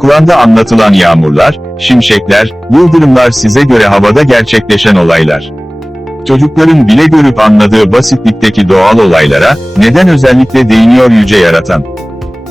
Kur'an'da anlatılan yağmurlar, şimşekler, yıldırımlar size göre havada gerçekleşen olaylar. Çocukların bile görüp anladığı basitlikteki doğal olaylara, neden özellikle değiniyor Yüce Yaratan?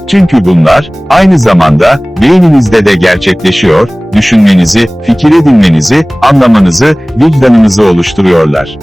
Çünkü bunlar, aynı zamanda, beyninizde de gerçekleşiyor, düşünmenizi, fikir edinmenizi, anlamanızı, vicdanınızı oluşturuyorlar.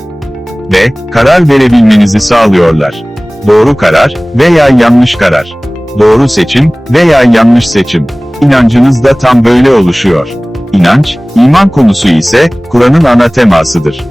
Ve, karar verebilmenizi sağlıyorlar. Doğru karar veya yanlış karar. Doğru seçim veya yanlış seçim. İnancınız da tam böyle oluşuyor. İnanç, iman konusu ise, Kur'an'ın ana temasıdır.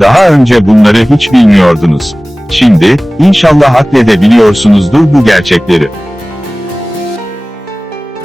Daha önce bunları hiç bilmiyordunuz. Şimdi, inşallah hakledebiliyorsunuzdur bu gerçekleri.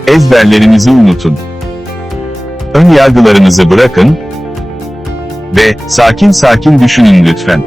Ezberlerinizi unutun. Ön yargılarınızı bırakın ve sakin sakin düşünün lütfen.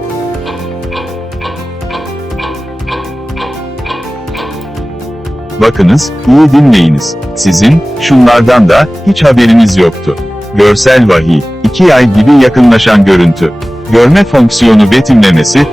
Bakınız, iyi dinleyiniz. Sizin, şunlardan da, hiç haberiniz yoktu. Görsel vahiy, iki ay gibi yakınlaşan görüntü. Görme fonksiyonu betimlemesi,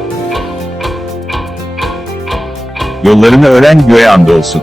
yollarını öğren göğe andolsun.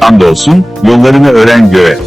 Andolsun, yollarını öğren göğe.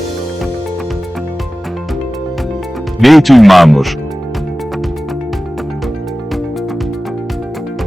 Beytül Mamur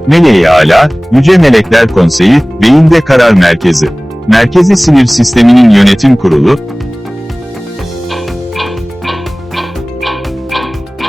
Meleği Ala, Yüce Melekler Konseyi, beyinde karar merkezi. Merkezi sinir sisteminin yönetim kurulu,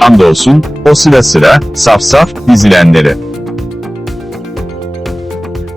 andolsun, o sıra sıra, saf saf, dizilenlere.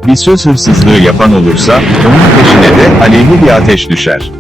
Bir söz hırsızlığı yapan olursa, onun peşine de alevli bir ateş düşer.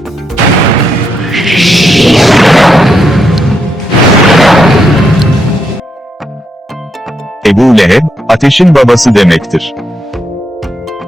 Ebu Leheb, ateşin babası demektir.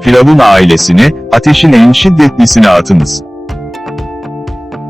Firavun ailesini, ateşin en şiddetlisine atınız.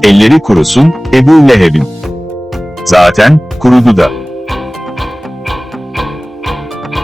Elleri kurusun, Ebu Leheb'in. Zaten, kurudu da.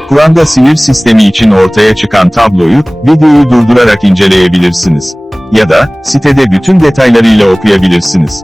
Kur'an'da sinir sistemi için ortaya çıkan tabloyu, videoyu durdurarak inceleyebilirsiniz. Ya da, sitede bütün detaylarıyla okuyabilirsiniz.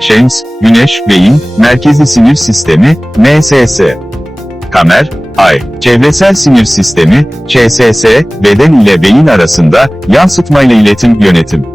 Şems, Güneş, Beyin, Merkezi Sinir Sistemi, MSS. Kamer, Ay, Çevresel Sinir Sistemi, ÇSS, beden ile beyin arasında, yansıtmayla iletim, yönetim.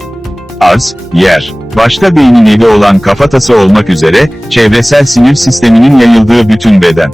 Arz, yer. Başta beynin evi olan kafatası olmak üzere, çevresel sinir sisteminin yayıldığı bütün beden.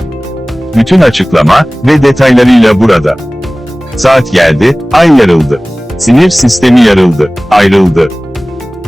Bütün açıklama ve detaylarıyla burada. Saat geldi, ay yarıldı. Sinir sistemi yarıldı, ayrıldı.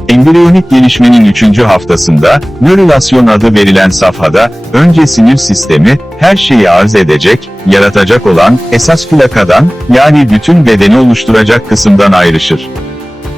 Embriyonik gelişmenin 3. haftasında, nörülasyon adı verilen safhada, önce sinir sistemi, her şeyi arz edecek, yaratacak olan, esas plakadan, yani bütün bedeni oluşturacak kısımdan ayrışır.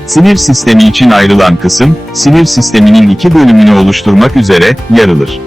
Sinir sistemi için ayrılan kısım, sinir sisteminin iki bölümünü oluşturmak üzere, yarılır.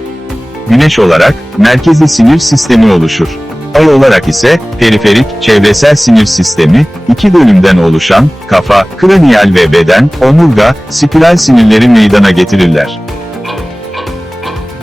Güneş olarak, merkezi sinir sistemi oluşur. Ay olarak ise, periferik, çevresel sinir sistemi, iki bölümden oluşan, kafa, kraniyal ve beden, omurga, spiral sinirleri meydana getirirler.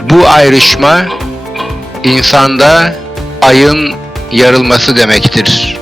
Bu ayrışma, insanda ayın yarılması demektir.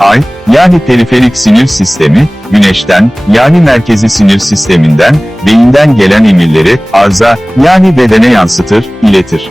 Ay, yani periferik sinir sistemi, güneşten, yani merkezi sinir sisteminden, beyinden gelen emirleri, arza, yani bedene yansıtır, iletir.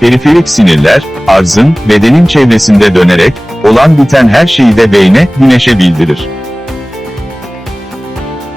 Periferik sinirler, arzın, bedenin çevresinde dönerek, olan biten her şeyi de beyne, güneşe bildirir.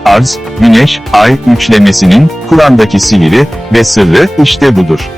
Arz, güneş, ay üçlemesinin, Kur'an'daki sihiri ve sırrı işte budur.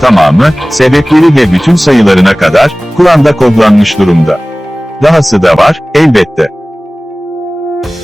Tamamı, sebepleri ve bütün sayılarına kadar, Kur'an'da kodlanmış durumda. Dahası da var, elbette.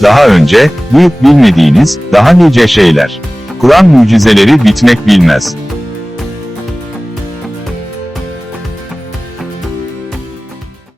Daha önce, duyup bilmediğiniz, daha nice şeyler. Kur'an mucizeleri bitmek bilmez.